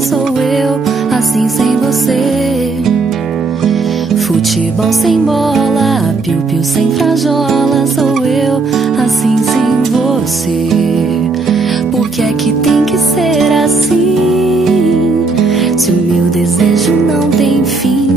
sou eu, assim sem você. Futebol sem bola, piu-piu sem frajola, sou eu, assim sem você. Por que é que tem que ser assim? Se o meu desejo não tem fim.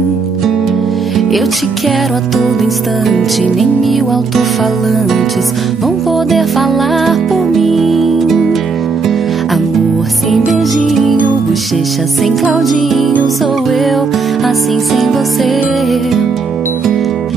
Eu te quero a todo instante, nem mil alto-falantes vão bochecha sem Claudinho, sou eu, assim sem você.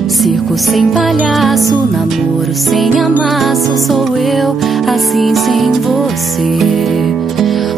Circo sem palhaço, namoro sem amasso, sou eu, assim sem você.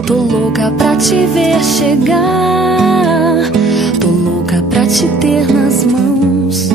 Tô louca pra te ver chegar, tô louca pra te ter nas mãos.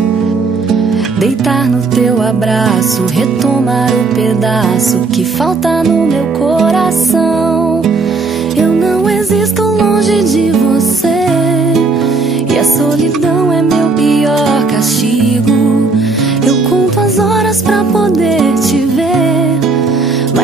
Deitar no teu abraço, retomar o pedaço que falta no meu coração.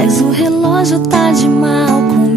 Mas o relógio tá de mal comigo.